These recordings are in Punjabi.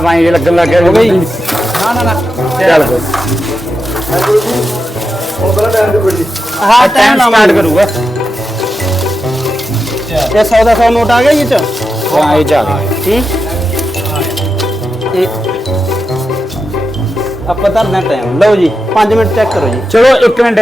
ਮਾਈ ਜੇ ਲੱਗਣ ਲੱਗ ਗਿਆ ਹੋ ਗਈ ਨਾ ਨਾ ਨਾ। ਚੱਲ। ਕੋਈ ਹਾਂ ਟਾਈਮ ਸਟਾਰਟ ਕਰੂਗਾ। ਇਹ 100 ਦਾ 100 ਨੋਟ ਆ ਗਿਆ ਇਹ ਚ? ਹਾਂ ਇਹ ਜਾ ਗਿਆ। ਠੀਕ ਇਹ ਆਪਾਂ ਧਰਨਾ ਟਾਈਮ ਲਓ ਜੀ 5 ਮਿੰਟ ਚੈੱਕ ਕਰੋ ਜੀ। ਚਲੋ 1 ਮਿੰਟ।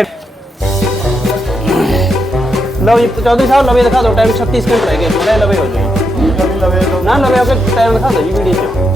ਲਓ ਜੀ ਚੌਧਰੀ ਸਾਹਿਬ ਲਵੇ ਦਿਖਾ ਦਿਓ ਟਾਈਮ 36 ਸਕਿੰਟ ਰਹਿ ਗਏ। ਮਰੇ ਲਵੇ ਹੋ ਜਾਓ। ਨਾ ਲਵੇ ਹੋ ਕੇ ਟਾਈਮ ਦਿਖਾ ਦਿਓ ਜੀ ਵੀਡੀਓ 'ਚ।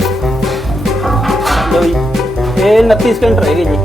ਲਓ ਜੀ। ਇਹ 29 ਸਕਿੰਟ ਰਹਿ ਗਏ ਜੀ।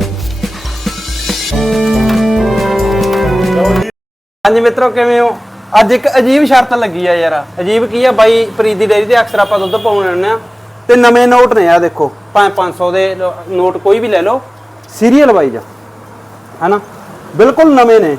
ਹਾਂਜੀ ਮਿੱਤਰੋ ਕਿਵੇਂ ਹੋ? ਅੱਜ ਇੱਕ ਅਜੀਬ ਸ਼ਰਤ ਲੱਗੀ ਆ ਯਾਰ। ਅਜੀਬ ਕੀ ਆ? ਬਾਈ ਪ੍ਰੀਤ ਦੀ ਡੇਰੀ ਤੇ ਅਕਸਰ ਆਪਾਂ ਦੁੱਧ ਪਾਉਣੇ ਹੁੰਦੇ ਆ ਤੇ ਨਵੇਂ ਨੋਟ ਨੇ ਆ ਦੇਖੋ। 500 ਦੇ ਨੋਟ ਕੋਈ ਵੀ ਲੈ ਲਓ। ਸੀਰੀਅਲ ਵਾਈਜ਼ ਹਨਾ? ਬਿਲਕੁਲ ਨਵੇਂ ਨੇ।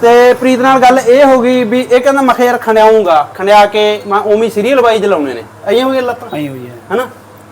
ਤੇ ਪ੍ਰੀਤ ਨਾਲ ਗੱਲ ਇਹ ਹੋ ਗਈ ਵੀ ਇਹ ਕਹਿੰਦਾ ਮੈਂ ਯਾਰ ਖੰਡਿਆਉਂਗਾ। ਖੰਡਿਆ ਕੇ ਮੈਂ ਉਵੇਂ ਸੀਰੀਅਲ ਵਾਈਜ਼ ਲਾਉਣੇ ਨੇ। ਆਈਆਂ ਹੋਈਆਂ ਲੱਤਾਂ? ਆਈ ਹੋਈ ਹੈ ਹਨਾ?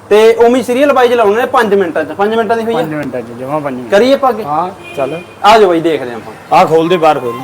ਤੇ ਉਵੇਂ ਸੀਰੀਅਲ ਵਾਈਜ਼ ਲਾਉਣੇ ਨੇ 5 ਮਿੰਟਾਂ ਚ। 5 ਮਿੰਟਾਂ ਦੀ ਹੋਈ 5 ਆ ਮਿੰਟਾਂ ਚ ਜਮਾ 5 ਮਿੰਟ। ਕਰੀਏ ਆਪਾਂ ਅੱਗੇ? ਹਾਂ ਚੱਲ। ਆ ਜਾਓ ਬਾਈ ਦੇਖਦੇ ਹਾਂ ਆਪਾਂ। ਆ ਖੋਲ ਦੇ ਬਾਹਰ ਖੋਲ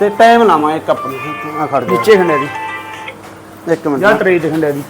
ਤੇ ਟਾਈਮ ਲਾਵਾਂ ਇੱਕ ਆਪਣੀ। ਆ ਖੜ ਜਾ। ਨੀਚੇ ਖੰਡਿਆ ਦੀ। ਇੱਕ ਮਿੰਟ। ਜਾਂ ਟਰੇ ਤੇ ਖੰਡਿਆ ਦੀ।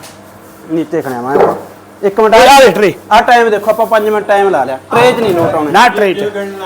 ਨੀਚੇ ਖੜਿਆ ਮੈਂ। ਇੱਕ ਮਿੰਟ ਆ ਦੇ tray। ਆ ਟਾਈਮ ਦੇਖੋ ਆਪਾਂ 5 ਮਿੰਟ ਟਾਈਮ ਲਾ ਲਿਆ। ਟਰੇ 'ਚ ਨਹੀਂ ਲੋਟ ਆਉਣੇ। ਨਾ ਟਰੇ ਚ।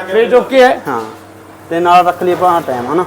ਟਰੇ ਜੋ ਕੀ ਹੈ। ਹਾਂ। ਤੇ ਨਾਲ ਰੱਖ ਲਈ ਆਪਾਂ ਟਾਈਮ ਹਨਾ?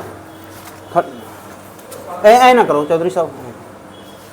ਐ ਐ ਨਾ ਕਰੋ ਚੌਧਰੀ ਸਾਹਿਬ।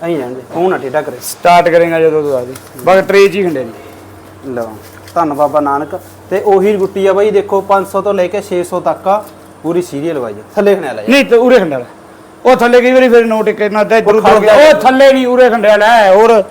ਐਂ ਰਹਿੰਦੇ ਫੋਨ ਨਾ ਟੇਡਾ ਕਰੇ। ਸਟਾਰਟ ਕਰੇਗਾ ਜਦੋਂ ਤੂੰ ਆ ਦੀ ਬਸ ਟਰੇ ਚ ਹੀ ਖੰਡਿਆ ਦੀ ਲਓ ਧੰਨ ਬਾਬਾ ਨਾਨਕ। ਤੇ ਉਹੀ ਗੁੱਟੀ ਆ ਬਾਈ ਦੇਖੋ 500 ਤੋਂ ਲੈ ਕੇ 600 ਤੱਕ ਆ। ਪੂਰੀ ਸੀਰੀਅਲ ਵਾਈਜ਼ ਥੱਲੇ ਖਣਿਆ ਲੈ ਨਹੀਂ ਤੇ ਉਰੇ ਖੰਡਿਆ ਲੈ। ਉਹ ਥੱਲੇ ਕਈ ਵਾਰੀ ਫਿਰ ਨੋਟ ਇੱਕ ਨਾ ਤੇ ਉਹ ਖੜ ਗਿਆ। ਉਹ ਥੱਲੇ ਨਹੀਂ ਉਰੇ ਖੰਡਿਆ ਲੈ ਹੋਰ।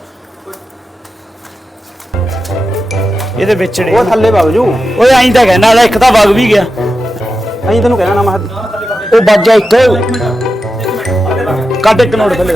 ਇਹਦੇ ਵਿੱਚ ੜੇ ਉਹ ਥੱਲੇ ਵਗ ਜੂ। ਓਏ ਐਂ ਤਾਂ ਕਹਿਣਾ ਲੈ ਇੱਕ ਤਾਂ ਵਗ ਵੀ ਗਿਆ। ਐਂ ਤੈਨੂੰ ਕਹਿਣਾ ਨਾ ਮੈਂ ਉਹ ਵੱਜਿਆ ਇੱਕ। ਕੱਢ ਇੱਕ ਨੋਟ ਥੱਲੇ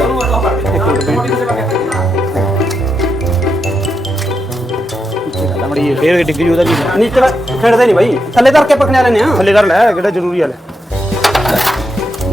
ਮੜੀ ਫੇਰ ਡਿੱਗ ਜੂ ਉਹਦਾ ਕੀ ਨੀਚੇ ਖੜਦੇ ਨਹੀਂ ਬਾਈ। ਥੱਲੇ ਧਰ ਕੇ ਪਕੜਿਆ ਲੈਨੇ ਆ। ਥੱਲੇ ਕਰ ਲੈ ਕਿਹੜਾ ਜ਼ਰੂਰੀ ਆ ਲੈ।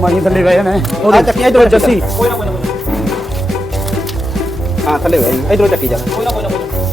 ਮਾਹੀ ਥੱਲੇ ਬਹਿ ਜਾਣਾ। ਆ ਚੱਕੀਆਂ ਇਧਰੋਂ ਜੱਸੀ। ਹਾਂ ਥੱਲੇ ਵੇ ਇਧਰੋਂ ਚੱਕੀ ਜਾ।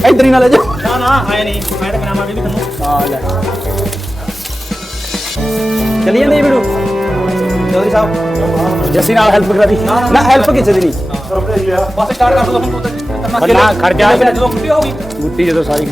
ਇਧਰ ਹੀ ਨਾ ਲੈ ਜਾ। ਨਾ ਨਾ ਆਇਆ ਨਹੀਂ। ਮੈਂ ਤਾਂ ਬਣਾਵਾਂਗੇ ਵੀ ਤੈਨੂੰ। ਆ ਲੈ। ਚਲੀ ਜਾਂਦੀ ਵੀਡੀਓ ਚੌਧਰੀ ਸਾਹਿਬ। ਜੱਸੀ ਨਾਲ ਹੈਲਪ ਕਰਾ ਦੀ। ਨਾ ਹੈਲਪ ਕਿਸੇ ਦੀ? ਨਹੀਂ ਬਸ ਸਟਾਰਟ ਕਰ ਦੋ। ਹੁਣ ਤੂੰ ਤਾਂ ਨਾ ਖੜ ਜਾ। ਗੁੱਟੀ ਜਦੋਂ ਸਾਰੀ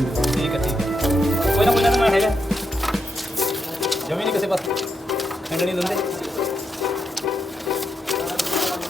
ਖੰਡ ਨਹੀਂ ਦਿੰਦੇ।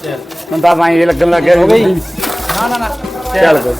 ਚੱਲ। ਬੰਦਾ ਮਾਈ ਜੇ ਲੱਗਣ ਲੱਗ ਗਿਆ ਹੋ ਗਈ ਨਾ ਨਾ ਨਾ। ਚੱਲ ਕੋਈ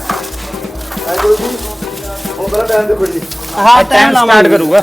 ਹਾਂ ਟਾਈਮ ਸਟਾਰਟ ਕਰੂਗਾ।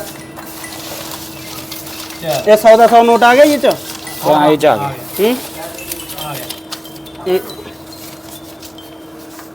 ਚੱਲ। ਇਹ 100 ਦਾ 100 ਨੋਟ ਆ ਗਿਆ ਇਹ ਚ? ਹਾਂ ਇਹ ਜਾ ਗਿਆ। ਹੂੰ? ਆ ਗਿਆ। ਇਹ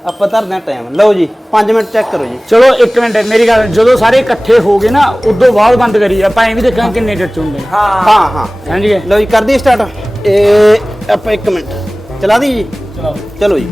ਆਪਾਂ ਧਰਨਾ ਟਾਈਮ ਲਓ ਜੀ 5 ਮਿੰਟ ਚੈੱਕ ਕਰੋ ਜੀ। ਚਲੋ 1 ਮਿੰਟ ਮੇਰੀ ਗੱਲ ਜਦੋਂ ਸਾਰੇ ਇਕੱਠੇ ਹੋ ਗਏ ਨਾ ਉਦੋਂ ਬਾਅਦ ਬੰਦ ਕਰੀ ਆਪਾਂ ਐਂ ਵੀ ਦੇਖਾਂ ਕਿੰਨੇ ਟੱਚ ਹੁੰਦੇ ਹਾਂ। ਹਾਂ ਸਮਝ ਗਏ ਲਓ ਜੀ ਕਰ ਦੀ ਸਟਾਰਟ ਇਹ ਆਪਾਂ 1 ਮਿੰਟ। ਚਲਾ ਦੀ ਜੀ? ਚਲੋ ਚਲੋ ਜੀ।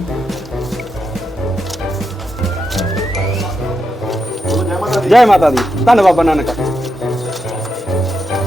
ਜੈ ਮਾਤਾ ਦੀ। ਧੰਨ ਬਾਬਾ ਨਾਨਕ।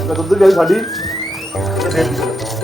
ਦੁੱਧ ਗਈ ਸਾਡੀ।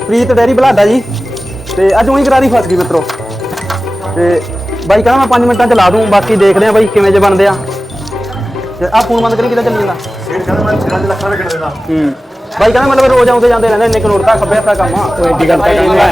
ਪ੍ਰੀਤ ਡੈਰੀ ਬਲਾਡਾ ਜੀ। ਤੇ ਅੱਜ ਉਹੀ ਕਰਾਰੀ ਫਸ ਗਈ ਮਿੱਤਰੋ। ਤੇ ਬਾਈ ਕਹਿੰਦਾ ਮੈਂ 5 ਮਿੰਟਾਂ ਚ ਲਾ ਦੂੰ ਬਾਕੀ ਦੇਖਦੇ ਆ ਬਾਈ ਕਿਵੇਂ ਜੇ ਬਣਦੇ ਆ। ਤੇ ਆ ਫੋਨ ਬੰਦ ਕਰੀ ਕਿੱਦਾਂ ਚੱਲੀ ਜਾਂਦਾ ਸੇਠ ਕਹਿੰਦਾ ਮੈਂ 6 ਲੱਖ ਰੁਪਏ ਦੇਣਾ। ਹੂੰ। ਬਾਈ ਕਹਿੰਦਾ ਮਤਲਬ ਰੋਜ਼ ਆਉਂਦੇ ਜਾਂਦੇ ਰਹਿੰਦੇ ਇੰਨੇ ਕਰੋੜ ਦਾ ਖੱਬੇ ਹੱਥਾ ਕੰਮ ਆ। ਉਹ ਐਡੀ ਗੱਲ ਤਾਂ ਕਰਨਾ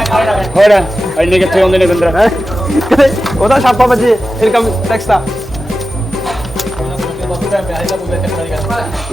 ਹੋਰ ਇੰਨੇ ਕਿੱਥੇ ਆਉਂਦੇ ਨੇ ਬੰਦਰ? ਉਹਦਾ ਛਾਪਾ ਵੱਜੇ ਇਨਕਮ ਟੈਕਸ ਦਾ। ਕੋਈ ਨਹੀਂ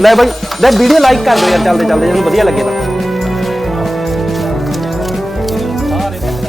ਲੈ ਬਾਈ ਲੈ ਵੀਡੀਓ ਲਾਈਕ ਕਰ ਯਾਰ ਚੱਲਦੇ ਚੱਲਦੇ ਜਿਹਨੂੰ ਵਧੀਆ ਲੱਗੇ ਤਾਂ।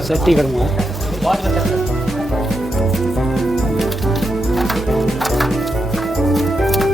ਸੱਟੀ ਕਰੂੰਗਾ ਬਾਅਦ ਵਿੱਚ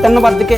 ਚੱਕਰ ਤਿੰਨ ਵੱਜ ਕੇ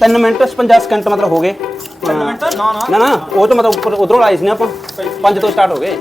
3 ਮਿੰਟ 55 ਸਕਿੰਟ ਮਤਲਬ ਹੋ ਗਏ। ਤਿੰਨ ਮਿੰਟ? ਨਾ ਨਾ। ਨਾ ਨਾ ਉਹ ਤਾਂ ਮਤਲਬ ਉੱਪਰ ਉਧਰੋਂ ਆਏ ਸੀ ਨਾ ਆਪਾਂ। 5 ਤੋਂ ਸਟਾਰਟ ਹੋ ਗਏ।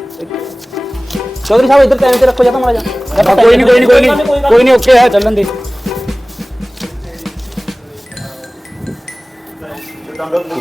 ਚੌਧਰੀ ਸਾਹਿਬ ਇੱਧਰ ਟਾਈਮ ਤੇ ਰੱਖੋ ਜਾਂ ਤਾਂ ਮਾੜਾ ਜਾ ਕੋਈ ਨਹੀਂ ਕੋਈ ਨਹੀਂ ਕੋਈ ਨਹੀਂ। ਕੋਈ ਨਹੀਂ ਓਕੇ ਹੈ ਚੱਲਣ ਦੇ।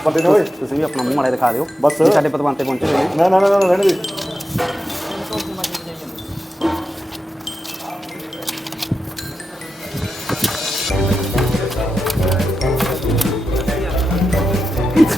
ਫੱਟੇ ਨੇ ਓਏ ਤੁਸੀਂ ਵੀ ਆਪਣਾ ਮੂੰਹ ਮਾੜਾ ਦਿਖਾ ਦਿਓ। ਬਸ। ਵੀ ਸਾਡੇ ਪਤਵੰਤੇ ਪਹੁੰਚੇ ਹੋਏ ਨੇ। ਨਾ ਨਾ ਨਾ ਨਾ ਰਹਿਣ ਦੇ।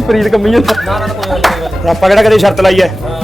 ਫਰੀਦ ਕੰਮੀ ਜਾਂਦਾ ਨਾ ਨਾ ਕੋਈ ਗੱਲ ਨਹੀਂ ਕੋਈ ਗੱਲ ਆਪਾਂ ਕਿਹੜਾ ਕਦੇ ਸ਼ਰਤ ਲਾਈ ਐ? ਹਾਂ।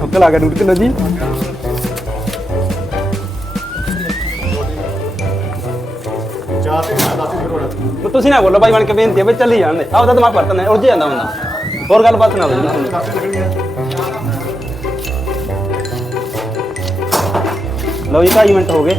ਠੁੱਕ ਲਾ ਗਿਆ ਡੂਟ ਕਿਲੋ ਜੀ ਚਾਰ ਤੇ 10 ਫਿਰ ਹੋਣਾ। ਤੁਸੀਂ ਨਾ ਬੋਲੋ ਬਾਈ ਬਣ ਕੇ ਬੇਨਤੀ ਹੈ ਵੀ ਚੱਲੀ ਜਾਣ ਦੇ। ਆਹ ਉਹਦਾ ਦਿਮਾਗ ਵਰਤਣਾ ਉਲਝ ਜਾਂਦਾ ਹੁੰਦਾ ਹੋਰ ਗੱਲਬਾਤ ਨਾ ਹੋਵੇ ਜੀ ਤੁਹਾਨੂੰ 10 ਲੱਗਣੀ ਹੈ ਲਓ ਜੀ 2.5 ਮਿੰਟ ਹੋ ਗਏ।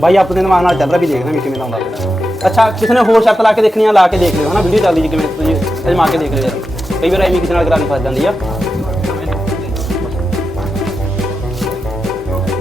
ਬਾਈ ਆਪਣੇ ਦਿਮਾਗ ਨਾਲ ਚੱਲ ਰਿਹਾ ਵੀ ਦੇਖਣਾ ਵੀ ਕਿਵੇਂ ਲਾਉਂਦਾ ਪਿਆ ਅੱਛਾ ਕਿਸੇ ਨੇ ਹੋਰ ਸ਼ਰਤ ਲਾ ਕੇ ਦੇਖਣੀ ਆ ਲਾ ਕੇ ਦੇਖ ਲਿਓ ਹਨਾ ਵੀਡੀਓ ਚੱਲਦੀ ਜੀ ਕਿਵੇਂ ਤੁਸੀਂ ਅਜਮਾ ਕੇ ਦੇਖ ਲਿਓ ਯਾਰ ਕਈ ਵਾਰ ਐਵੇਂ ਕਿਸੇ ਨਾਲ ਗਰਾਰੀ ਫਸ ਜਾਂਦੀ ਆ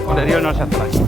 ਉਹ ਡਰੀ ਨਾਲ ਸ਼ਰਤ ਲਾ ਕੇ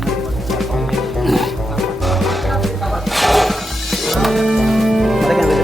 ਪਤਾ ਕਹਿੰਦੇ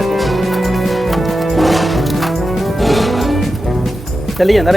ਚੱਲੀ ਜਾਂਦਾ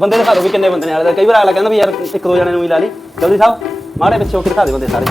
ਬੰਦੇ ਦਿਖਾ ਦਿਓ ਵੀ ਕਿੰਨੇ ਬੰਦੇ ਨੇ ਹਾਲੇ ਕਈ ਵਾਰ ਅਗਲਾ ਕਹਿੰਦਾ ਵੀ ਯਾਰ ਇੱਕ ਦੋ ਜਣੇ ਨੂੰ ਹੀ ਲਾ ਲਈ। ਜਲਦੀ ਸਾਹਿਬ ਮਾੜੇ ਪਿੱਛੇ ਹੋ ਕੇ ਦਿਖਾ ਦੇ ਬੰਦੇ ਸਾਰੇ।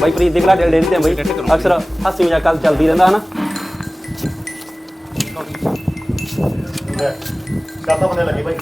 ਬਾਈ ਪ੍ਰੀਤ ਦੇ ਘਰ ਡੇਰੀ ਤੇ ਆ ਬਾਈ। ਅਕਸਰ ਹਾਸੀ ਮਜ਼ਾਕ ਕੱਲ ਚੱਲਦੀ ਰਹਿੰਦਾ, ਹਨਾ? ਲੈ ਬੰਦੇ ਲੱਗੀ ਭਾਈ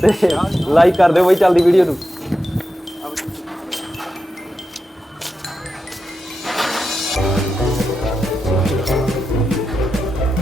ਤੇ ਲਾਈਕ ਕਰ ਦਿਓ ਬਾਈ, ਚੱਲਦੀ ਵੀਡੀਓ ਨੂੰ।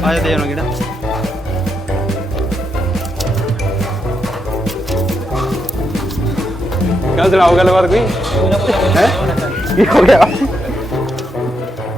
ਆਇਆ ਦੇ ਉਹਨਾਂ ਕਿਹੜਾ? ਕੱਲ ਸੁਣਾਓ ਗੱਲਬਾਤ ਕੋਈ? ਹੈ? ਕੀ ਹੋ ਗਿਆ?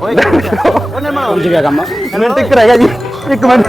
ਉਲਝ ਗਿਆ ਕੰਮ। ਮਿੰਟ ਇੱਕ ਰਹਿ ਗਿਆ ਜੀ। ਇੱਕ ਮਿੰਟ।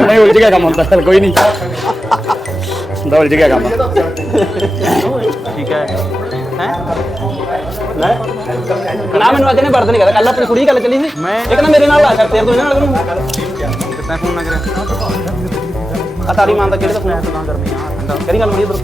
ਨਹੀਂ ਉਲਝ ਗਿਆ ਕੰਮ ਹੁੰਦਾ ਚੱਲ ਕੋਈ ਨਹੀਂ। ਦਾ ਉਲਝ ਗਿਆ ਕੰਮ। ਠੀਕ ਹੈ। ਹੈ? ਲੈ। ਨਾ ਮੈਨੂੰ ਅੱਜ ਨੇ ਵਰਦ ਨਹੀਂ ਕਰਦਾ ਕੱਲ ਆਪਣੀ ਕੁੜੀ ਗੱਲ ਚੱਲੀ ਸੀ। ਇੱਕ ਨਾ ਮੇਰੇ ਨਾਲ ਲਾ ਸਕਦੇ ਆ ਤੂੰ ਇਹਨਾਂ ਨਾਲ ਕਰੂੰ। ਕਿੱਦਾਂ ਫੋਨ ਨਾ ਕਰਿਆ ਆ ਤਾਰੀ ਮਾਨ ਦਾ ਕਿਹੜੇ ਦਾ ਫੋਨ? ਹੈ ਤਾਂ ਕਰਨੀ ਆ ਕਰੀ ਗੱਲ ਬੜੀ ਬਰੋ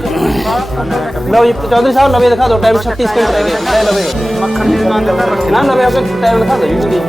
ਲਓ ਜੀ ਚੌਧਰੀ ਸਾਹਿਬ ਲਵੇ ਦਿਖਾ ਦਿਓ ਟਾਈਮ 36 ਸਕਿੰਟ ਰਹਿ ਗਏ। ਲੈ ਲਵੇ ਮੱਖਣ ਦੀ ਦੁਕਾਨ ਤੇ ਰੱਖਣਾ ਲਵੇ ਆਪੇ ਟਾਈਮ ਦਿਖਾ ਦਿਓ ਜੀ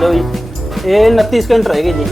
ਲਓ ਜੀ ਇਹ 29 ਸਕਿੰਟ ਰਹਿ ਗਏ ਜੀ।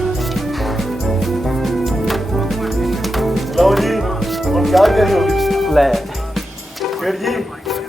ਲਓ ਜੀ ਹੁਣ ਚਾਹ ਕਰੀ ਹੋਗੀ ਲੈ। ਫਿਰ ਜੀ?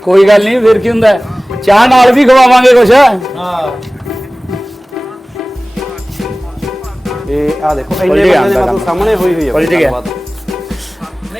ਕੋਈ ਗੱਲ ਨਹੀਂ ਫਿਰ ਕੀ ਹੁੰਦਾ? ਹੈ? ਚਾਹ ਨਾਲ ਵੀ ਖਵਾਵਾਂਗੇ ਕੁਛ। ਇਹ ਆ ਦੇਖੋ ਇੰਨੇ ਬੰਦੇ ਦੇ ਮਤਲਬ ਸਾਹਮਣੇ ਹੋਈ ਹੋਈ ਹੈ ਗਿਆ।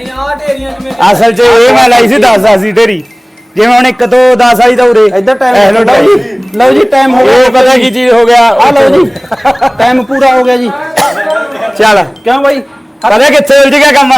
ਗੱਲਬਾਤ। ਅਸਲ 'ਚ ਇਹ ਮੈਂ ਲਾਈ ਸੀ 10 10 ਦੀ ਢੇਰੀ। ਜਿਵੇਂ ਹੁਣ ਇੱਕ ਤੋਂ 10 ਵਾਲੀ ਤਾਂ ਉਰੇ। ਇੱਧਰ ਟਾਈਮ ਇਹ ਲਓ ਜੀ। ਜੀ। ਲਓ ਜੀ ਟਾਈਮ ਹੋ ਗਿਆ। ਇਹ ਪਤਾ ਕੀ ਚੀਜ਼ ਹੋ ਗਿਆ? ਆ ਲਓ ਜੀ। ਟਾਈਮ ਪੂਰਾ ਹੋ ਗਿਆ ਜੀ। ਚੱਲ। ਕਿਉਂ ਬਾਈ? ਪਤਾ ਕਿੱਥੇ ਉਲਝ ਗਿਆ ਕੰਮ?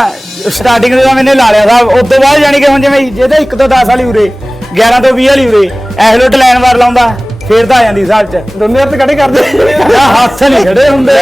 ਸਟਾਰਟਿੰਗ ਦੇ ਤਾਂ ਮੈਨੇ ਲਾ ਲਿਆ ਸਾਹਿਬ ਉਸ ਤੋਂ ਬਾਅਦ ਜਾਣੀ ਕਿ ਹੁਣ ਜਿਵੇਂ ਜਿਹਦੇ 1 ਤੋਂ 10 ਵਾਲੀ ਉਰੇ 11 ਤੋਂ 20 ਵਾਲੀ ਉਰੇ ਐਹਲੋਟ ਲਾਈਨ ਵਾਰ ਲਾਉਂਦਾ। ਫੇਰ ਤਾਂ ਆ ਜਾਂਦੀ ਸਾਲ ਚ। ਦੋਨੇ ਹੱਥ ਕੱਢੇ ਕਰਦੇ। ਨਾ ਹੱਥ ਨਹੀਂ ਖੜੇ ਹੁੰਦੇ।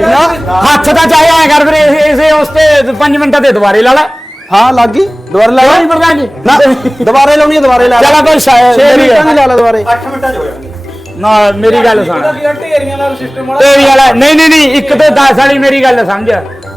ਨਾ ਹੱਥ ਤਾਂ ਚਾਹੇ ਆਇਆ ਕਰ ਇਹ- ਇਸੇ ਉਸ ਤੇ 5 ਮਿੰਟਾਂ ਤੇ ਦੁਬਾਰੇ ਲਾ ਲੈ। ਹਾਂ ਲੱਗ ਗਈ। ਦੁਬਾਰਾ ਲਾ ਨਹੀਂ ਪ੍ਰਧਾਨ ਜੀ? ਨਾ ਦੁਬਾਰੇ ਲਾਉਣੀ ਹੈ ਦੁਬਾਰੇ ਲਾ ਚਲ ਆਪਾਂ ਸ਼ਾਇਦ 6 ਮੇਰੀ ਲਾ ਲਾ ਦੁਬਾਰੇ। 8 ਮਿੰਟਾਂ ਚ ਹੋ ਜਾਣਗੇ। ਨਾ ਮੇਰੀ ਗੱਲ ਸੁਣ। ਢੇਰੀਆਂ ਨਾਲ ਸਿਸਟਮ ਤੇਰੀ ਵਾਲਾ ਨਹੀਂ ਨਹੀਂ ਨਹੀਂ ਇੱਕ ਤੋਂ 10 ਵਾਲੀ ਮੇਰੀ ਗੱਲ ਸਮਝ।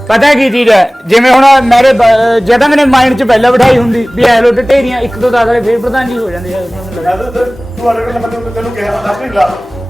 ਪਤਾ ਕੀ ਚੀਜ਼ ਹੈ? ਜਿਵੇਂ ਹੁਣ ਮੇਰੇ ਬ- ਜੇ ਤਾਂ ਮੇਰੇ ਮਾਈਂਡ 'ਚ ਪਹਿਲਾਂ ਬਿਠਾਈ ਹੁੰਦੀ ਵੀ ਐਲੋ ਢੇਰੀਆਂ ਇੱਕ ਤੋਂ 10 ਵਾਲੇ ਫੇਰ ਪ੍ਰਧਾਨ ਜੀ ਹੋ ਜਾਂਦੇ ਆ। ਮੈਨੂੰ ਲੱਗਦਾ। ਮੈਂ ਤਾਂ ਤੂੰ ਅਰੇ ਕੋਲ ਮੈਨੂੰ ਤੈਨੂੰ ਕਿਹਾ ਦੱਸ ਨਹੀਂ ਲਾ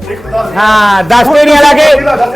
ਇੱਕ ਤਾਂ ਹਾਂ 10 ਢੇਰੀਆਂ ਲਾ ਕੇ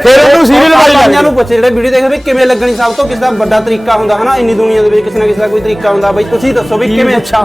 ਫਿਰ ਉਹਨੂੰ ਸੀਰੀਅਲ ਵਾਲੀ ਪੰਜਾਂ ਲੱਗਦੀ ਨੂੰ ਪੁੱਛੇ ਜਿਹੜੇ ਵੀਡੀਓ ਦੇਖਦੇ ਵੀ ਕਿਵੇਂ ਲੱਗਣੀ ਸਭ ਤੋਂ ਕਿਸੇ ਦਾ ਵੱਡਾ ਤਰੀਕਾ ਹੁੰਦਾ ਹਨਾ? ਇੰਨੀ ਦੁਨੀਆ ਦੇ ਵਿੱਚ ਕਿਸੇ ਨਾ ਕਿਸੇ ਦਾ ਕੋਈ ਤਰੀਕਾ ਹੁੰਦਾ। ਬਈ ਤੁਸੀਂ ਦੱਸੋ ਵੀ ਕਿਵੇਂ ਅੱਛਾ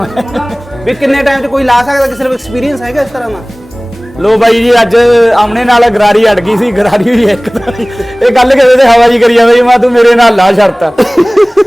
ਵੀ ਕਿੰਨੇ ਟਾਈਮ 'ਚ ਕੋਈ ਲਾ ਸਕਦਾ ਕਿਸੇ ਨੂੰ ਐਕਸਪੀਰੀਅੰਸ ਹੈਗਾ ਇਸ ਤਰ੍ਹਾਂ ਦਾ? ਲੋ ਬਾਈ ਜੀ ਅੱਜ ਆਮਣੇ ਨਾਲ ਗਰਾਰੀ ਅੜ ਗਈ ਸੀ ਗਰਾਰੀ ਹੋਈ ਇੱਕ ਇਹ ਗੱਲ ਕਿਤੇ ਤੇ ਹਵਾ ਜੀ ਕਰੀ ਜਾਂਦੀ ਮੈਂ ਤੂੰ ਮੇਰੇ ਨਾਲ ਲਾ ਸ਼ਰਤ।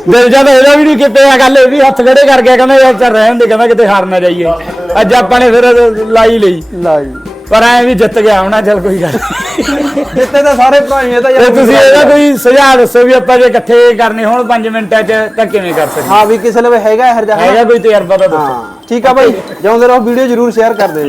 ਦਿਲ ਜਦ ਇਹਦਾ ਵੀ ਨਹੀਂ ਕਿਤੇ ਆ ਗੱਲ ਇਹ ਵੀ ਹੱਥ ਖੜੇ ਕਰ ਗਿਆ ਕਹਿੰਦਾ ਯਾਰ ਚੱਲ ਰਹਿਣ ਦੇ ਕਹਿੰਦਾ ਕਿਤੇ ਹਾਰ ਨਾ ਜਾਈਏ। ਅੱਜ ਆਪਾਂ ਨੇ ਫਿਰ ਲਾਈ ਲਈ। ਲਾ ਜੀ ਪਰ ਐ ਵੀ ਜਿੱਤ ਗਿਆ ਹੋਣਾ ਚੱਲ ਕੋਈ ਗੱਲ। ਜਿੱਤੇ ਤਾਂ ਸਾਰੇ ਭਰਾ ਹੀ ਆ ਤਾਂ ਤੇ ਤੁਸੀਂ ਇਹਦਾ ਕੋਈ ਸੁਝਾਅ ਦੱਸੋ ਵੀ ਆਪਾਂ ਜੇ ਇਕੱਠੇ ਕਰਨੇ ਹੋਣ 5 ਮਿੰਟਾਂ 'ਚ ਤਾਂ ਕਿਵੇਂ ਕਰ ਸਕਦੇ ਹਾਂ ਵੀ ਕਿਸੇ ਲਵੇ ਹੈਗਾ ਇਹੋ ਜਿਹਾ ਹਨਾ? ਹੈਗਾ ਕੋਈ ਤਜਰਬਾ ਤਾਂ ਦੱਸੋ। ਠੀਕ ਆ ਭਾਈ ਜਿਉਂਦੇ ਰਹੋ ਵੀਡੀਓ ਜਰੂਰ ਸ਼ੇਅਰ ਕਰ ਦਿਓ ਜੀ।